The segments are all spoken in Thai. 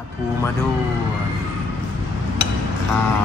ปลาทูมาด้วย ค่ะ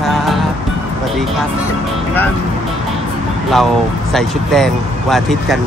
ครับสวัสดีครับเราใส่ชุดแดงวาทิตย์กัน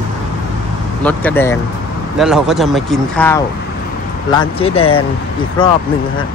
รถกระแดง แล้วเราก็จะมากินข้าว ร้านเจ๊แดงอีกรอบหนึ่งฮะ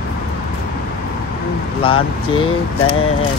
ร้านเจ๊แดง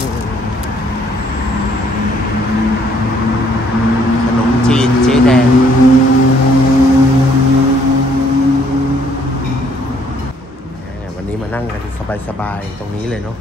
ขนมจีนเจ๊แดง วันนี้มานั่งกันสบายๆตรงนี้เลยเนาะ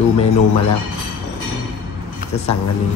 ดูเมนูมาแล้ว จะสั่งอันนี้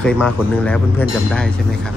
เคยมาคนนึงแล้วเพื่อนๆจำได้ใช่ไหมครับ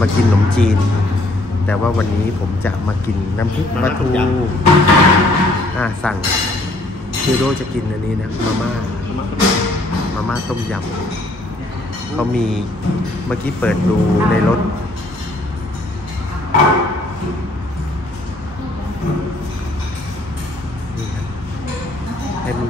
มากินขนมจีน แต่ว่าวันนี้ผมจะมากินน้ำพริกปลาทูอ่าสั่งฮิโร่จะกินอันนี้นะมาม่ามาม่าต้มยำเขามีเมื่อกี้เปิดดูในรถ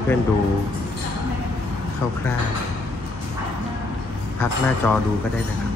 พื่อนๆดูคร่าวๆพักหน้าจอดูก็ได้นะครับ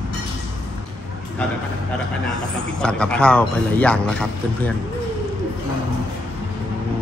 สั่งกับข้าวไปหลายอย่างแล้วครับ เพื่อนๆอื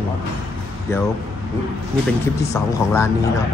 มเดี๋ยวนี่เป็นคลิปที่สองของร้านนี้เนาะ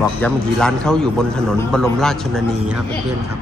บอกย้ำอีกทีร้านเขาอยู่บนถนนบรมราชชนนีครับเพื่อนๆครับ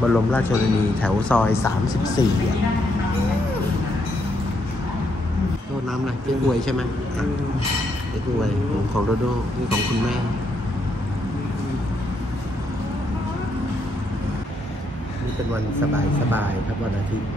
บรมราชชนนีแถวซอย 34อะโทษ น้ำอะไรเจ๊กวยใช่ไหมอะเจ๊กวยของโดโดนี่ของคุณแม่นี่เป็นวันสบายสบายๆครับวันอาทิตย์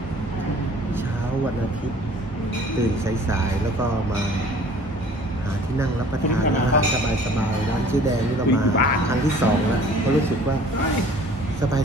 เช้าวันอาทิตย์ ตื่นสายๆแล้วก็มาหาที่นั่งรับประทานอาหารสบายๆร้านชื่อแดงนี่เรามาครั้งที่สองแล้วก็รู้สึกว่า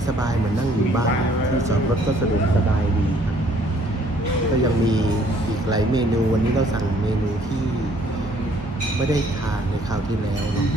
สบายๆเหมือนนั่งอยู่บ้านที่จอดรถก็สะดวกสบายดีครับก็ยังมีอีก หลายเมนูวันนี้เราสั่งเมนูที่ไม่ได้ทานในคราวที่แล้วเนาะ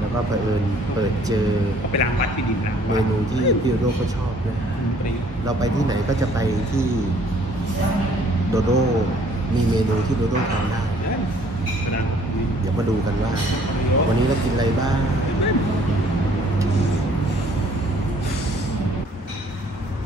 แล้วก็เผอิญเปิดเจอเอาไปล้างวัดที่ดินนะเมนูที่พี่โดโดเขาชอบเนี่ยเราไปที่ไหนก็จะไปที่โดโดมีเมนูที่โดโดทำได้ เดี๋ยวมาดูกันว่า วันนี้เรากินอะไรบ้าง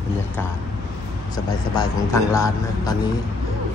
บรรยากาศสบายๆของทางร้านนะ ตอนนี้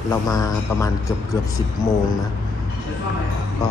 เรามาประมาณเกือบเกือบสิบโมงนะ ก็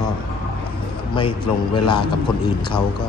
ไม่ตรงเวลากับคนอื่นเขาก็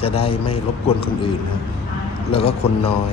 จะได้ไม่รบกวนคนอื่นนะแล้วก็คนน้อย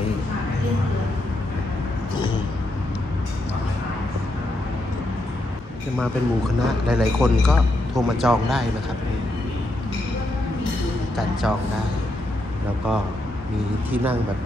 จะมาเป็นหมู่คณะหลาย ๆ คนก็โทรมาจองได้นะครับจัดจองได้ แล้วก็มีที่นั่งแบบ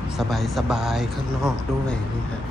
สบาย ๆ ข้างนอกด้วยนี่ฮะ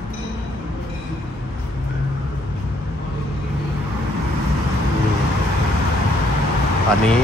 อืม ตอนนี้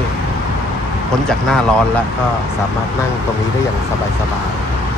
พ้นจากหน้าร้อนแล้วก็สามารถนั่งตรงนี้ได้อย่างสบาย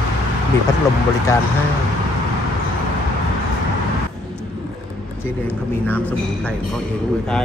ๆ มีพัดลมบริการให้เจ๊แดงเขามีน้ำสมุนไพรของเขาเองด้วยใช่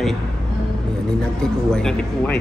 นี่อันนี้น้ำเก๊กฮวยงานที่ป่วย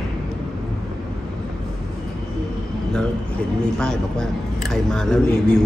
แล้วเห็นมีป้ายบอกว่าใครมาแล้วรีวิว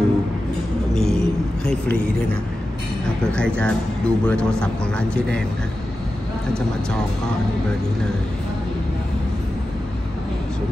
มีให้ฟรีด้วยนะอ่าเผื่อใครจะดูเบอร์โทรศัพท์ของร้านเจ๊แดงนะ ถ้าจะมาจองก็เบอร์นี้เลย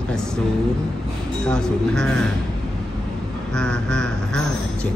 080 905 5557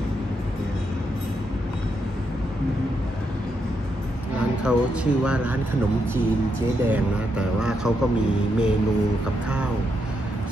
ร้านเขาชื่อว่าร้านขนมจีนเจ๊แดงนะ แต่ว่าเขาก็มีเมนูกับข้าว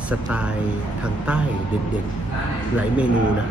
สไตล์ทางใต้เด็ดๆหลายเมนูนะ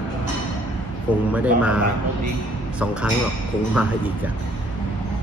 คงไม่ได้มาสองครั้งหรอก คงมาอีกอะ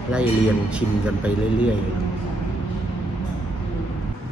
ไล่เรียงชิมกันไปเรื่อยๆ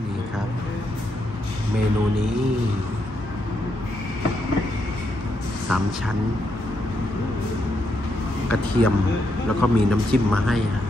นี่ครับ ม เมนูนี้สามชั้น กระเทียมแล้วก็มีน้ำจิ้มมาให้ฮะ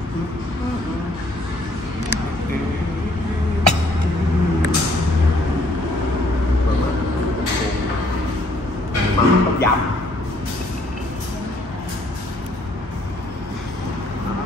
มาต้มย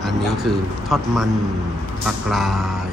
อันนี้คือทอดมันปลากราย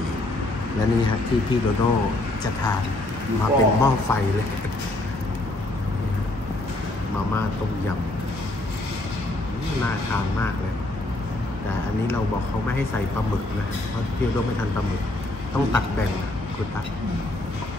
และนี่ฮะที่พี่โดโดจะทาน มาเป็นหม้อไฟเลย มาม่าต้มยำน่าทานมากเลย แต่อันนี้เราบอกเขาไม่ให้ใส่ปลาหมึกนะเพราะพี่โดไม่ทานปลาหมึก ต้องตัดแบ่งนะคุณตัด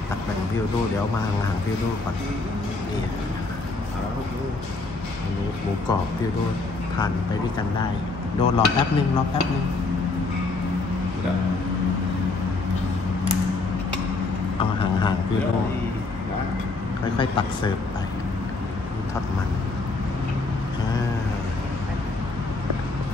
ตัดแบ่งพี่โดเดี๋ยวเอามาห่างๆพี่โดก่อนนี่อันนี้หมูกรอบพี่โดทานไปด้วยกันได้ โดนรอแป๊บนึงรอแป๊บนึง เอาห่างพี่โดค่อยๆ ตักเสิร์ฟไปนี่ทอดมัน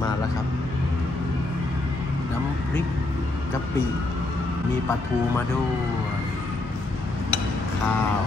มาแล้วครับ น้ำพริกกะปิ มีปลาทูมาด้วย ข้าว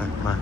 อะมา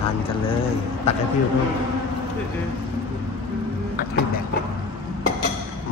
ทานกันเลย ตักให้พี่ด้วยตักให้แบก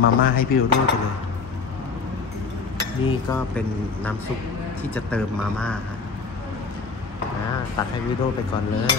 มาม่าให้พี่ด้วยไปเลย นี่ก็เป็นน้ำซุปที่จะเติมมาม่าฮะตักให้พี่โดไปก่อนเลย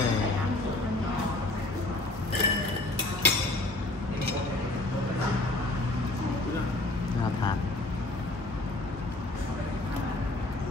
น่าทาน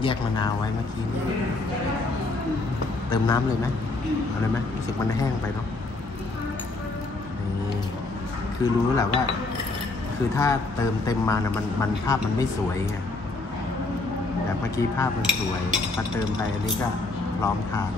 แยกมะนาวไว้เมื่อกี้นี้เติมน้ำเลยไหมเอาเลยไหมรู้สึกมันแห้งไปเนาะนี่คือรู้แล้วแหละว่า คือถ้าเติมเต็มมานะมันมันภาพมันไม่สวยไงแบบเมื่อกี้ภาพมันสวยพอเติมไปอันนี้ก็ล้อมทาน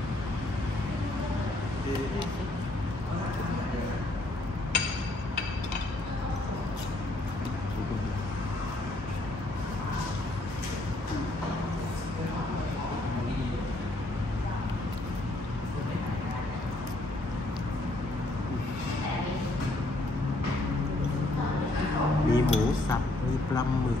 มีหมูสับ มีปลาหมึก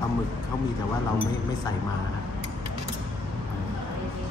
ปลาหมึกเขามีแต่ว่าเราไม่ไม่ใส่มานะครับ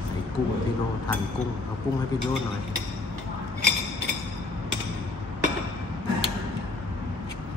ใส่กุ้งพี่โรทานกุ้งเอากุ้งให้พี่โรหน่อย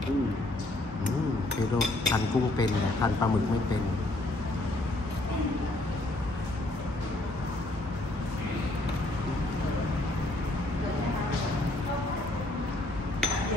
อือพี่โรทานกุ้งเป็นแต่ทานปลาหมึกไม่เป็น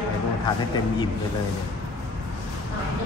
ไอ้พวกทานให้เต็มอิ่มไปเลยเนี่ย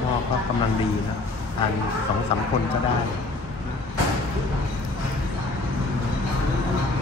หม้อก็กำลังดีนะทานสองสามคนก็ได้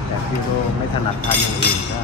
แต่พี่โรไม่ถนัดทานอย่างอื่นก็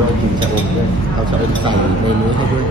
พี่โรกินชะอมด้วยเอาชะอมใส่ในนี้ให้ด้วย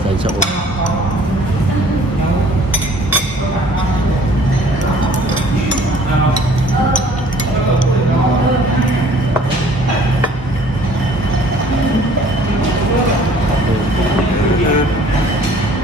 ใส่ชะอม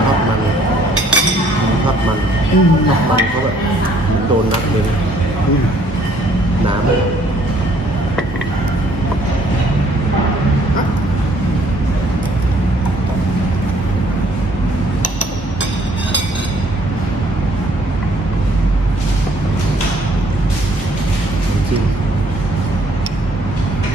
ทอดมันทอดมันทอดมันเขาแบบเหมือนโดนนัดเลยนะอืมน้ำเลย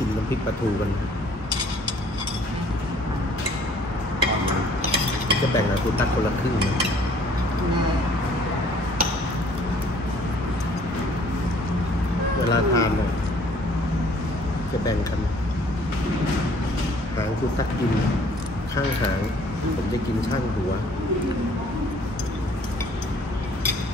ชิมน้ำพริกปลาทูกันจะแบ่งกับคุณตักคนละครึ่งนะเวลาทานเนี่ยจะแบ่งกัน หางคุณตักกินข้างหาง ผมจะกินช่างหัว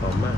หอมมาก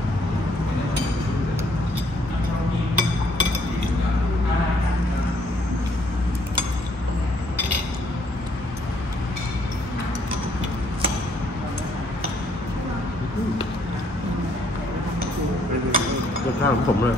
รสชาติของผมเลย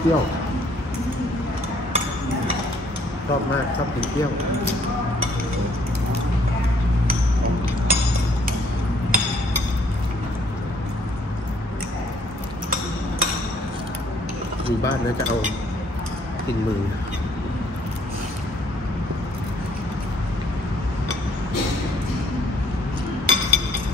เปรี้ยวชอบมากชอบกินเปรี้ยวอยู่บ้านแล้วจะเอาตินมือ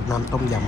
ก็น้ำต้มยำ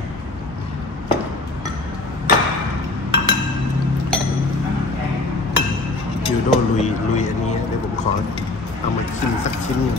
ยูโดลุยลุยอันนี้เดี๋ยวผมขอเอามาชิมสักชิ้นหนึ่ง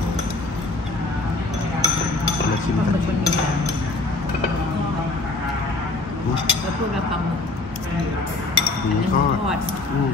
เอามาชิมปลาหสัมึกกชิ้มันนมีน้อืมำแล้วพูดว่าปลาหมึกหมูเป็นทอดทอดอืม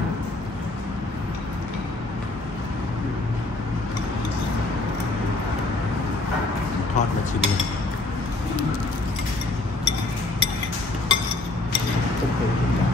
ทอดมาชิมเลยโอเคจ้ะ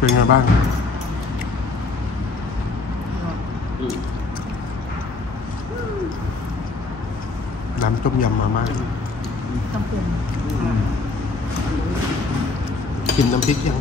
เป็นไงบ้างน้ำต้มยำมาม่าต้องปรุงกินน้ำพริกยัง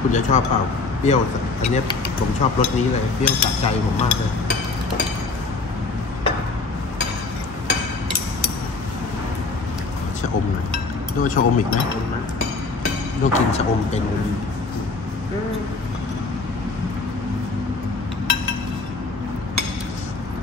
คุณจะชอบเปล่า เปรี้ยว อันนี้ผมชอบรสนี้เลย เปรี้ยวสะใจผมมากเลยะอมหน่อยดูชะอมอีกไหมดูกินชะอมเป็น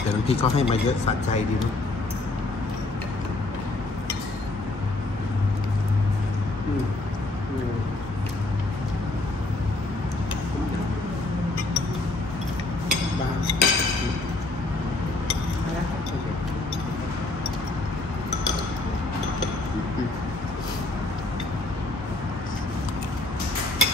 แต่น้ำพริกก็ให้มาเยอะสะใจดีนะอืมอืม บ้าง เอาละ โอเค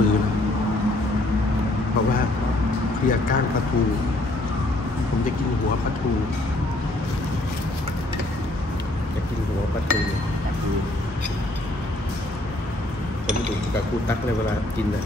มือนะเพราะว่าเค ลียร์ก้างปลาทู ผมจะกินหัวปลาทู จะกินหัวปลาทูผมดูกับครูตักเลยเวลากินนะ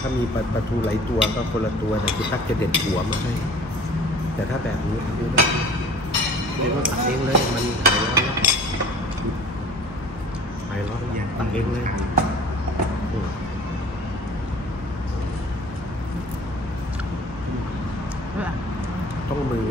ถ้ามีปลาปลาทูหลายตัวก็คนละตัวแต่ครูตักจะเด็ดหัวมาให้ แต่ถ้าแบบนี้ดูได้เรียว่าตักเองเลยมันหายร้อนแล้วหายร้อนแล้วตักเองเลยอืม เออ ต้อง มือ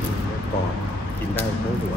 อืมแล้วกรอบกินได้ทั้งหัว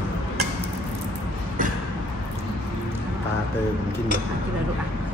ตาเติมกินหมดอะกินเลยลูกอะโอเค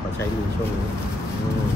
ขอใช้มือช่วงนี้อืม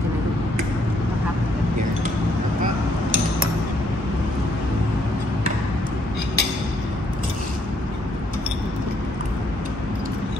กินเลยลูกนะครับ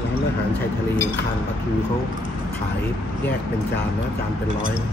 ร้านอาหารชายทะเลคานปลาทูเขาขายแยกเป็น จานนะจานเป็นร้อยนะ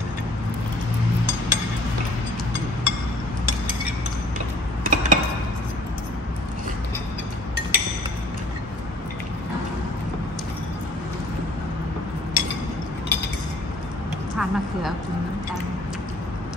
ทานมะเขือกินน้ำตาล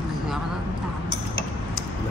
มะเขือมันก็น้ำตาลเอาไหม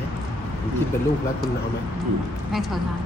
ผมคิดเป็นลูกแล้วคุณเอาไหมอืมให้เธอทาน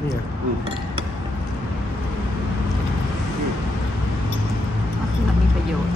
นี่ไง อืม มะเขือมีประโยชน์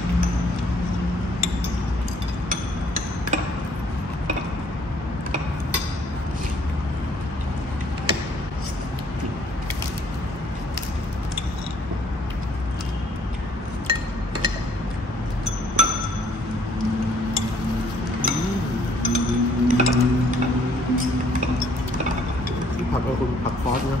ผักเอาคุณผักคอสนะ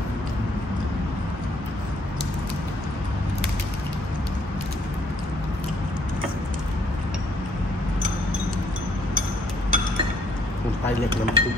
ผมไตเล็กน้ำซุป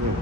อืม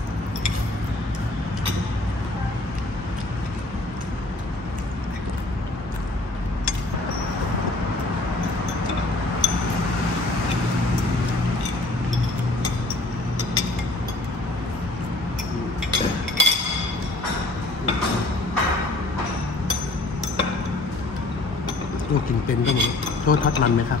อืมอืม ลูกกินเป็นก็มั้โทษทัดมันไหมครับ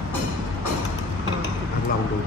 ลองดู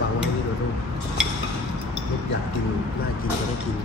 วางไว้นี่ดูลูกลูกอยากกินน่ากินก็ได้กิน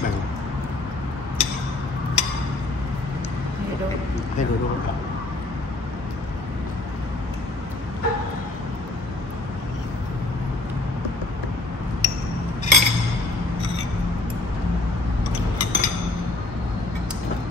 แบ่ง ให้ดู ให้ดูด้วย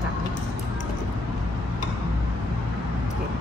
จับนิดเก็บ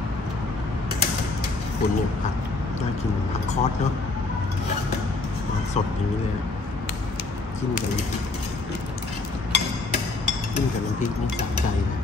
คุณเนี่ยผักน่ากินผักคอสเนาะมาสดอย่างนี้เลยจิ้มกับน้ำพริก จิ้มกับน้ำพริกนี่สะใจนะ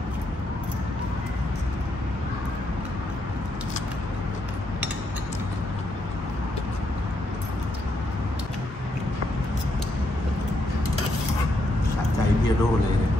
สะใจเพียโดเลยเนี่ย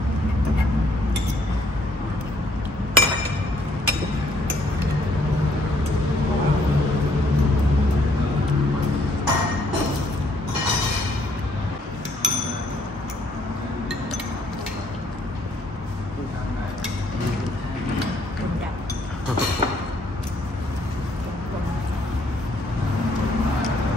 คนใหญ่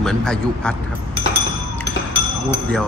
เห มือนเหมือนพายุพัดครับวูบเดียว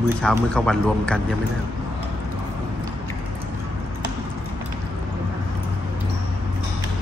มือเช้ามือกลางวันรวมกันยังไม่ได้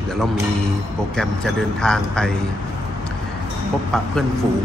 เดี๋ยวดี๋ยวเรามีโปรแกรมจะเดินทางไป พบปะเพื่อนฝูง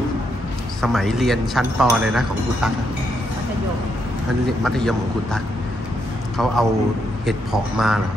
สมัยเรียนชั้นปเลยนะของครูตั๊กอะมัธยมมัธยมมัธยมของครูตั๊กเขาเอาเห็ดเผาะมาเหรอ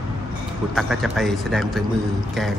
ครูตั๊กก็จะไปแสดงฝีมือแกง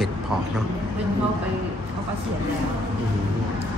เห็ดเผาะเนาะซึ่งเขาไปเขาก็เสียณแล้วอืม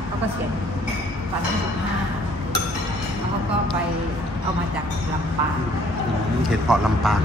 เขาก็เสียณฟันที่สิบห้าแล้วเขาก็ไปเอามาจากลำปางอืมเห็ดเผาะลำปาง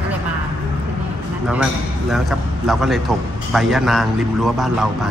ก็เลยมาที่นี่นัดแล้วกัก็นแล้วครับเราก็เลยถกใบยะนางริมรั้วบ้านเราไป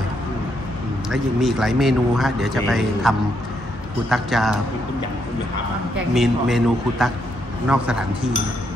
อืมแล้วยังมีอีกหลายเมนูฮะ เดี๋ยวจะไปทำครูตักจะมีคุณอย่างคุณหาแกงมีเห็ดพาะเมนูครูตักนอกสถานที่นะก็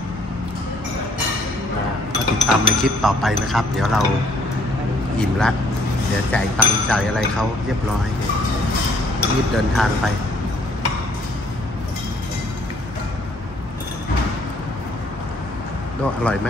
ติดตามในคลิปต่อไปนะครับ เดี๋ยวเราอิ่มล้วเดี๋ยวจ่ายตังค์จ่ายอะไรเขาเรียบร้อยรีบเดินทางไปโดอร่อยไหม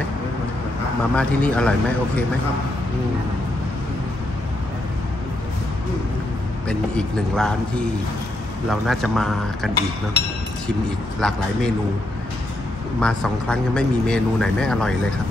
มาม่าที่นี่อร่อยไหมโอเคไหมครับเป็นอีกหนึ่งร้านที่เราน่าจะมากันอีกเนาะชิมอีกหลากหลายเมนู มาสองครั้งยังไม่มีเมนูไหนไม่อร่อยเลยครับ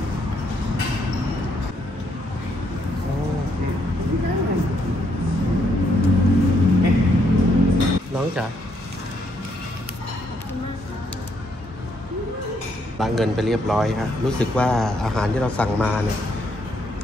ล้างเงินไปเรียบร้อยฮะรู้สึกว่าอาหารที่เราสั่งมาเนี่ย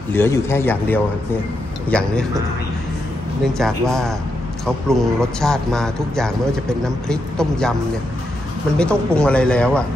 เหลืออยู่แค่อย่างเดียวเนี่ยอย่างนี้เนื่องจากว่าเขาปรุงรสชาติมาทุกอย่างไม่ว่าจะเป็นน้ำพริกต้มยำเนี่ย มันไม่ต้องปรุงอะไรแล้วอะ่ะ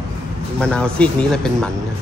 มะนาวซีกนี้เลยเป็นหมันนะ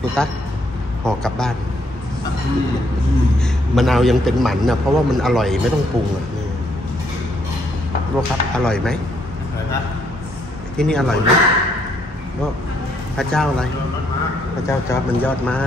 คุณตั๊กห่อกลับบ้านมะนาวยังเป็นหมันนะเพราะว่ามันอร่อยไม่ต้องปรุงอะนี่รู้ครับ อร่อยไหมอะไรนะที่นี่อร่อยไหม พระเจ้าอะไร พระเจ้าจอดมันยอดมา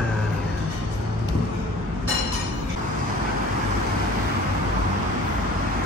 ก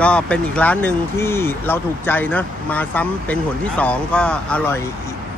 ก็เป็นอีกร้านหนึ่งที่เราถูกใจเนอะมาซ้ำเป็นหนที่สองก็อร่อย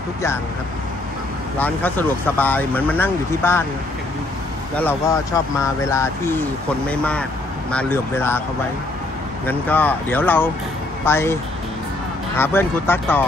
ทุกอย่างครับ ร้านเขาสะดวกสบายเหมือนมานั่งอยู่ที่บ้าน แล้วเราก็ชอบมาเวลาที่คนไม่มากมาเหลื่อมเวลาเขาไว้งั้นก็เดี๋ยวเราไปหาเพื่อนครูตั๊กต่อ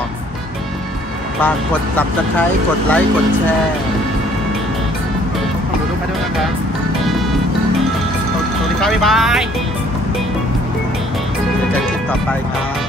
ฝากกด subscribe กดไลค์ กดแชร์ขอบคุณทุกท่านด้วยนะครับสวัสดีครับบ๊ายบายเจอกันคลิปต่อไปครับ